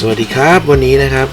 สวัสดีครับวันนี้นะครับ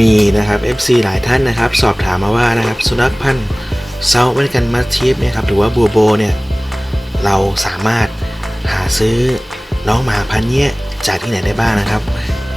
มีนะครับ FC หลายท่านนะครับ สอบถามมาว่านะครับสุนัขพันธุ์เซาท์อเมริกันมาสทีฟเนี่ยครับหรือว่าบัวโบเนี่ยเราสามารถหาซื้อน้องหมาพันธุ์เนี้ยจากที่ไหนได้บ้างนะครับ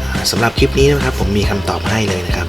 อ่าสำหรับคลิปนี้นะครับผมมีคำตอบให้เลยนะครับ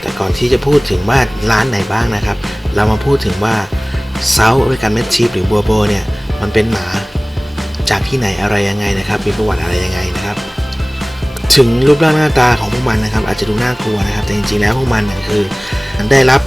แต่ก่อนที่จะพูดถึงว่าร้านไหนบ้างนะครับ เรามาพูดถึงว่าเซาท์อเมริกันแมชชีฟหรือบัวโบเนี่ยมันเป็นหมาจากที่ไหนอะไรยังไงนะครับ มีประวัติอะไรยังไงนะครับ ถึงรูปร่างหน้าตาของพวกมันนะครับ อาจจะดูน่ากลัวนะครับ แต่จริงๆแล้วพวกมันเนี่ยคือ ได้รับ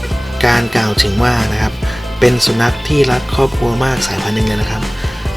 การกล่าวถึงว่านะครับ เป็นสุนัขที่รักครอบครัวมากสายพันธุ์หนึ่งเลยนะครับ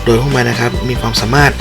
โดยพวกมันนะครับมีความสามารถ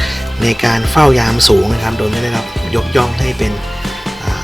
ในการเฝ้ายามสูงนะครับ โดยไม่ได้รับยกย่องให้เป็น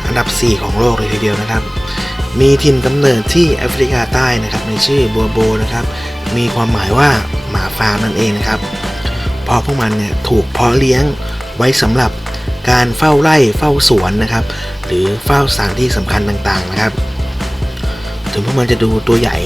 อันดับ 4 ของโลกเลยทีเดียวนะครับ มีถิ่นกำเนิดที่แอฟริกาใต้นะครับ ในชื่อบัวโบนะครับ มีความหมายว่าหมาฟาร์มนั่นเองนะครับเพราะพวกมันเนี่ยถูกเพาะเลี้ยงไว้สำหรับ การเฝ้าไร่เฝ้าสวนนะครับ หรือเฝ้าสถานที่สำคัญต่างๆนะครับ ถึงพวกมันจะดูตัวใหญ่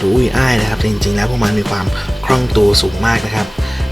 ดูอุ้ยอ้ายนะครับแต่จริงๆ แล้วพวกมันมีความคล่องตัวสูงมากนะครับ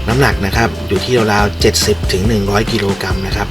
น้ำหนักนะครับอยู่ที่ราวๆ70ถึง100 กิโลกรัมนะครับ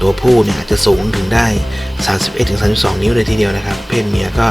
ตัวผู้เนี่ยจะสูงถึงได้ 31ถึง32 นิ้วเลยทีเดียวนะครับ เพศเมียก็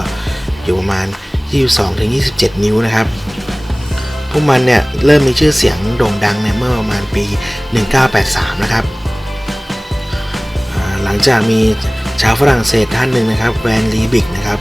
อยู่ประมาณ 22ถึง27 นิ้วนะครับพวกมันเนี่ยเริ่มมีชื่อเสียงโด่งดังเนี่ยเมื่อประมาณปี 1983 นะครับ หลังจากมีชาวฝรั่งเศสท่านหนึ่งนะครับแวนลีบิกนะครับ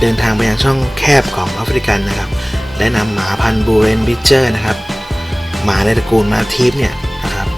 เดินทางไปยังช่องแคบของแอฟริกันนะครับ และนำหมาพันธุ์บูเรนบิเจอร์นะครับหมาในตระกูลมาทีฟเนี่ยนะครับ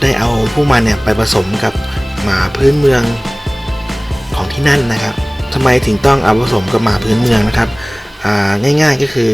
ได้เอาพวกมันเนี่ยไปผสมกับหมาพื้นเมืองของที่นั่นนะครับทำไมถึงต้องเอาผสมกับหมาพื้นเมืองนะครับง่ายๆก็คือ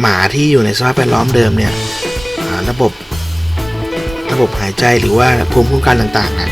หมาที่อยู่ในสภาพแวดล้อมเดิมเนี่ยระบบระบบหายใจหรือว่าภูมิคุ้มกันต่างๆนะ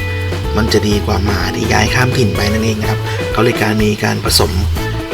มันจะดีกว่าหมาที่ย้ายข้ามถิ่นไปนั่นเองครับเขาเลยการมีการผสม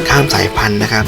ข้ามสายพันธุ์นะครับ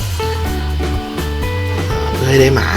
เพื่อให้ได้หมา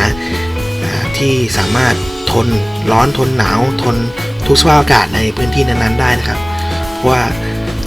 ที่สามารถทนร้อนทนหนาวทนทุกสภาพอากาศในพื้นที่นั้นๆได้นะครับเพราะว่า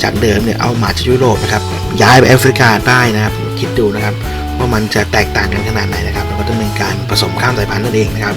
จากเดิมเนี่ยเอาหมาจากยุโรปนะครับย้ายไปแอฟริกาใต้นะครับ คิดดูนะครับ ว่ามันจะแตกต่างกันขนาดไหนนะครับแล้วก็ดำเนินการผสมข้ามสายพันธุ์นั่นเองนะครับ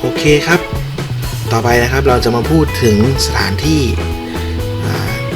โอเคครับ ต่อไปนะครับเราจะมาพูดถึงสถานที่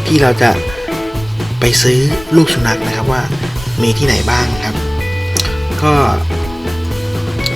ที่เราจะไปซื้อลูกสุนัขนะครับว่ามีที่ไหนบ้างครับ ก็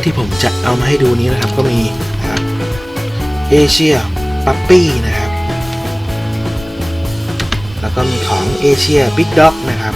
ที่ผมจะเอามาให้ดูนี้นะครับก็มีเอเชียปั๊ปปี้นะครับ แล้วก็มีของเอเชียบิ๊กด็อกนะครับ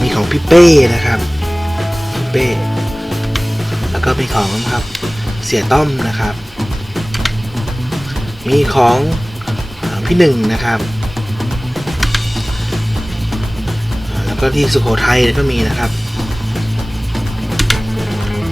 มีของพี่เป้นะครับพี่เป้แล้วก็มีของครับเสียต้อมนะครับ มีของพี่หนึ่งนะครับ แล้วก็ที่สุโขทัยก็มีนะครับ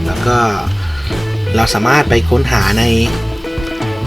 แล้วก็เราสามารถไปค้นหาใน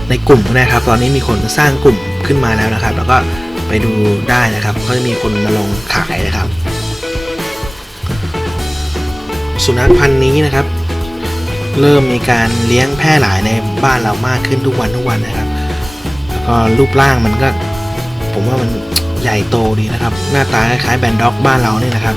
ในกลุ่มนะครับ ตอนนี้มีคนสร้างกลุ่มขึ้นมาแล้วนะครับ แล้วก็ไปดูได้นะครับก็จะมีคนมาลงขายนะครับ สุนัขพันธุ์นี้นะครับ เริ่มมีการเลี้ยงแพร่หลายในบ้านเรามากขึ้นทุกวันทุกวันนะครับ ก็รูปร่างมันก็ ผมว่ามันใหญ่โตดีนะครับ หน้าตาคล้ายๆแบนด็อกบ้านเราเนี่ยนะครับ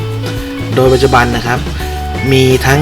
โดยปัจจุบันนะครับ มีทั้ง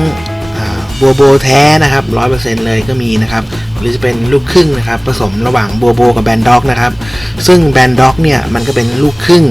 บัวโบแท้นะครับร้อยเปอร์เซ็นต์เลยก็มีนะครับ หรือจะเป็นลูกครึ่งนะครับ ผสมระหว่างบัวโบกับแบนด็อกนะครับ ซึ่งแบนด็อกเนี่ยมันก็เป็นลูกครึ่ง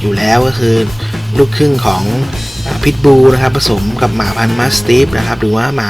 อยู่แล้วก็คือลูกครึ่งของพิทบูนะครับ ผสมกับหมาพันธุ์มัสติฟนะครับ หรือว่าหมา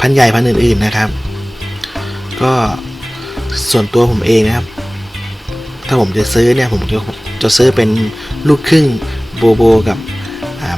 พันธุ์ใหญ่พันธุ์อื่นๆนะครับ ก็ส่วนตัวผมเองนะครับ ถ้าผมจะซื้อเนี่ยผมจะจะซื้อเป็นลูกครึ่งโบโบกับ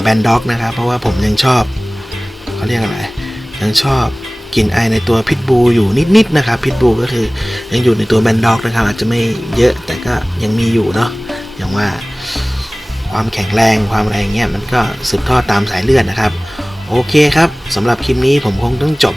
แบนด็อกนะครับ เพราะว่าผมยังชอบเขาเรียกอะไรยังชอบกลิ่นไอในตัวพิทบูอยู่นิดๆนะครับพิทบูก็คือยังอยู่ในตัวแบนด็อกนะครับ อาจจะไม่เยอะแต่ก็ยังมีอยู่เนาะอย่างว่าความแข็งแรงความอะไรเงี้ยมันก็สืบทอดตามสายเลือดนะครับ โอเคครับสำหรับคลิปนี้ผมคงต้องจบ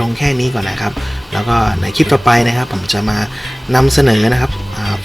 ลงแค่นี้ก่อนนะครับ แล้วก็ในคลิปต่อไปนะครับ ผมจะมานำเสนอนะครับ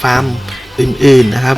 ฟาร์มอื่นๆนะครับ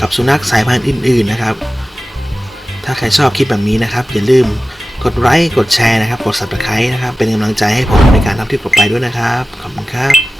กับสุนัขสายพันธุ์อื่น ๆนะครับ ถ้าใครชอบคลิปแบบนี้นะครับ อย่าลืมกดไลค์กดแชร์นะครับ กด subscribe นะครับ เป็นกำลังใจให้ผมในการทำคลิปต่อไปด้วยนะครับ ขอบคุณครับ